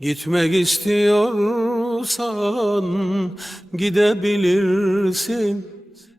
Gitmek istiyorsan gidebilirsin.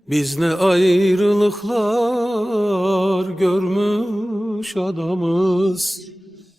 Biz ne ayrılıklar görmüş adamız.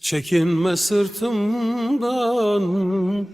Çekinme sırtımdan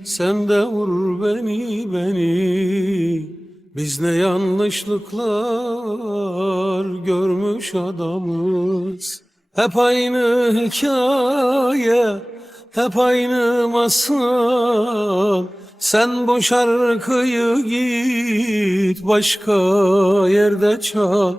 sen de vur beni beni. Biz ne yanlışlıklar görmüş adamız. Hep aynı hikaye, hep aynı masal. Sen bu şarkıyı git başka yerde çal.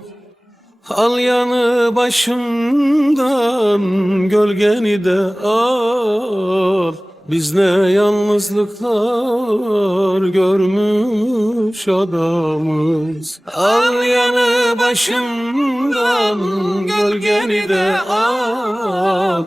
Al yanı başımdan gölgeni de al. Biz ne yalnızlıklar görmüş adamız. Al yanı başımdan gölgeni de al.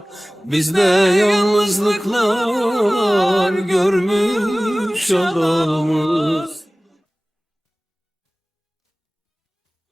Biz ne yalnızlıklar görmüş adamız.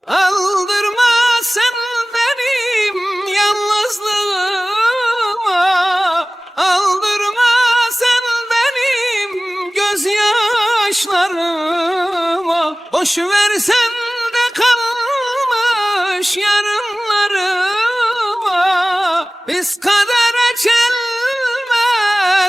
Aldırma sen benim yalnızlığıma. Aldırma sen benim gözyaşlarıma. Boş versen de kalmış yarınlarıma. Biz kadere çelme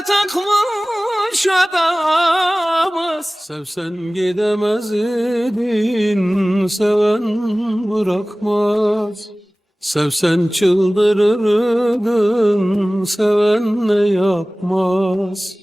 takmış adamız. Sevsen gidemez idin Seven bırakmaz. Sevsen çıldırırdın Seven ne yapmaz.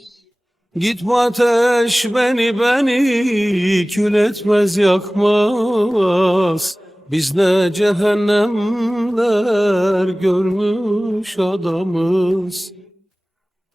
Gitme ateş beni beni Kül etmez yakmaz Biz ne cehennemler görmüş adamız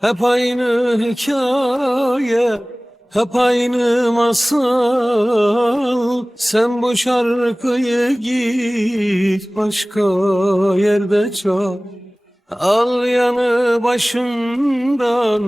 hep aynı hikaye, hep aynı masal. Sen bu şarkıyı git başka yerde çal. Al yanı başımdan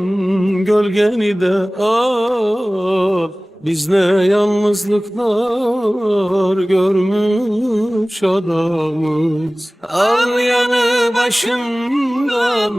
gölgeni de al. Biz ne yalnızlıklar görmüş adamız. Al yanı başımdan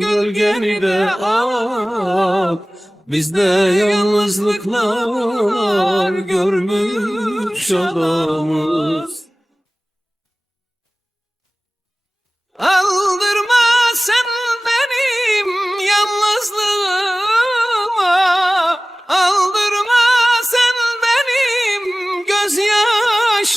gölgeni de al. Biz de yalnızlıklar görmüş adamız.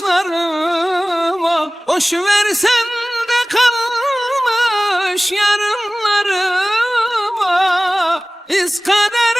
Gözyaşlarıma Boş versen de kalmış yarınlarıma. Kadere